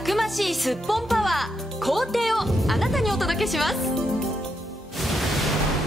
たくましいすっぽんパワー。皇帝をあなたにお届けします。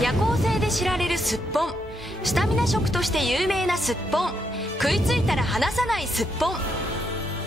夜行性で知られるすっぽん。スタミナ食として有名なすっぽん。食いついたら離さないすっぽん。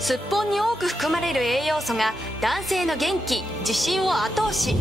すっぽんに多く含まれる栄養素が男性の元気自信を後押し。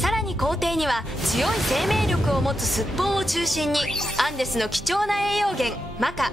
さらに工程には強い生命力を持つすっぽんを中心にアンデスの貴重な栄養源マカ。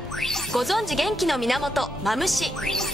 ご存知元気の源マムシ。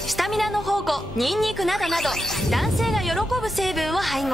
スタミナの宝庫ニンニクなどなど男性が喜ぶ成分を配合。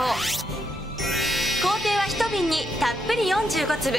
工程は一瓶にたっぷり45粒。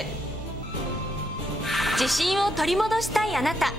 自信を取り戻したいあなた。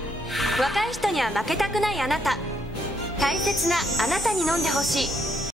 若い人には負けたくないあなた。大切なあなたに飲んでほしい。